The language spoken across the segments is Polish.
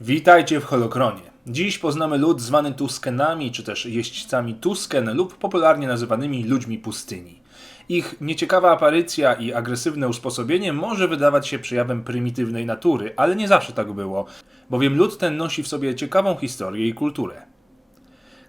Witajcie w Holokronie. Dziś poznamy lud zwany Tuskenami, czy też jeźdźcami Tusken lub popularnie nazywanymi ludźmi pustyni. Ich nieciekawa aparycja i agresywne usposobienie może wydawać się przejawem prymitywnej natury, ale nie zawsze tak było, bowiem lud ten nosi w sobie ciekawą historię i kulturę.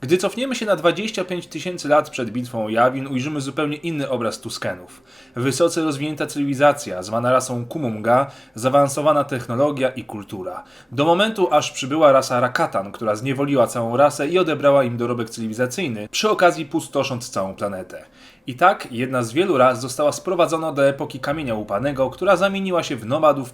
Gdy cofniemy się na 25 tysięcy lat przed bitwą o Jawin, ujrzymy zupełnie inny obraz Tuskenów. Wysoce rozwinięta cywilizacja, zwana rasą Kumunga, zaawansowana technologia i kultura. Do momentu, aż przybyła rasa Rakatan, która zniewoliła całą rasę i odebrała im dorobek cywilizacyjny, przy okazji pustosząc całą planetę. I tak, jedna z wielu ras została sprowadzona do epoki kamienia łupanego, która zamieniła się w nomadów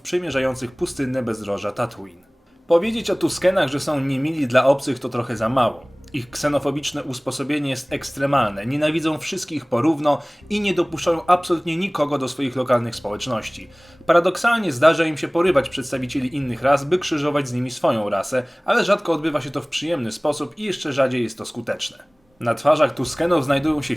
przemierzających pustynne bezdroża Tatooine. Powiedzieć o Tuskenach, że są niemili dla obcych to trochę za mało. Ich ksenofobiczne usposobienie jest ekstremalne, nienawidzą wszystkich porówno i nie dopuszczają absolutnie nikogo do swoich lokalnych społeczności. Paradoksalnie zdarza im się porywać przedstawicieli innych ras, by krzyżować z nimi swoją rasę, ale rzadko odbywa się to w przyjemny sposób i jeszcze rzadziej jest to skuteczne. Na twarzach Tuskenów znajdują się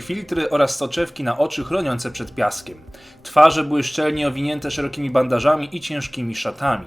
filtry oraz soczewki na oczy chroniące przed piaskiem. Twarze były szczelnie owinięte szerokimi bandażami i ciężkimi szatami.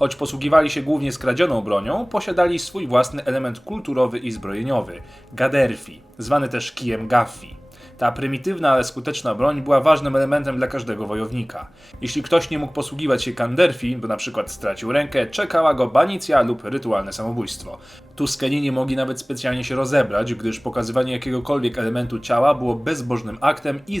Choć posługiwali się głównie skradzioną bronią, posiadali swój własny element kulturowy i zbrojeniowy gaderfi, zwany też kijem gaffi. Ta prymitywna, ale skuteczna broń była ważnym elementem dla każdego wojownika. Jeśli ktoś nie mógł posługiwać się kanderfi, bo na przykład stracił rękę, czekała go banicja lub rytualne samobójstwo. Tuskeni nie mogli nawet specjalnie się rozebrać, gdyż pokazywanie jakiegokolwiek elementu ciała było bezbożnym aktem i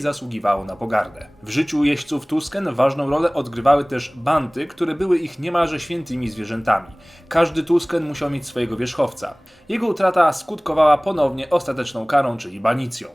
zasługiwało na pogardę. W życiu jeźdźców Tusken ważną rolę odgrywały też banty, które były ich niemalże świętymi zwierzętami. Każdy Tusken musiał mieć swojego wierzchowca. Jego utrata skutkowała ponownie ostateczną karą, czyli banicją.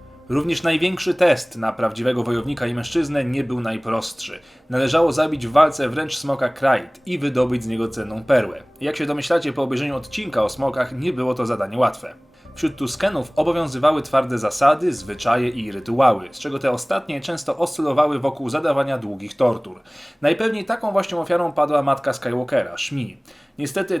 Również największy test na prawdziwego wojownika i mężczyznę nie był najprostszy. Należało zabić w walce wręcz smoka Kraid i wydobyć z niego cenną perłę. Jak się domyślacie po obejrzeniu odcinka o smokach, nie było to zadanie łatwe. Wśród Tuskenów obowiązywały twarde zasady, zwyczaje i rytuały, z czego te ostatnie często oscylowały wokół zadawania długich tortur. Najpewniej taką właśnie ofiarą padła matka Skywalkera, Shmi. Niestety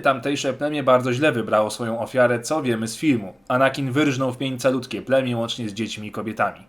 tamtejsze plemię bardzo źle wybrało swoją ofiarę, co wiemy z filmu. Anakin wyrżnął w pień calutkie plemię łącznie z dziećmi i kobietami.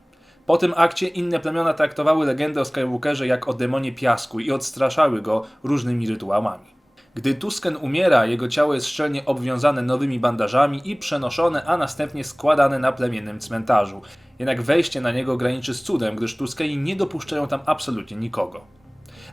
Po tym akcie inne plemiona traktowały legendę o Skywalkerze jak o demonie piasku i odstraszały go różnymi rytuałami. Gdy Tusken umiera, jego ciało jest szczelnie obwiązane nowymi bandażami i przenoszone, a następnie składane na plemiennym cmentarzu. Jednak wejście na niego graniczy z cudem, gdyż Tuskeni nie dopuszczają tam absolutnie nikogo.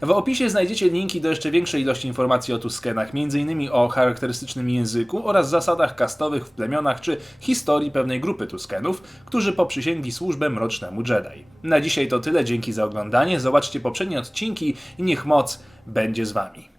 W opisie znajdziecie linki do jeszcze większej ilości informacji o Tuskenach, m.in. o charakterystycznym języku oraz zasadach kastowych w plemionach czy historii pewnej grupy Tuskenów, którzy poprzysięgli służbę mrocznemu Jedi. Na dzisiaj to tyle, dzięki za oglądanie, zobaczcie poprzednie odcinki i niech moc będzie z wami.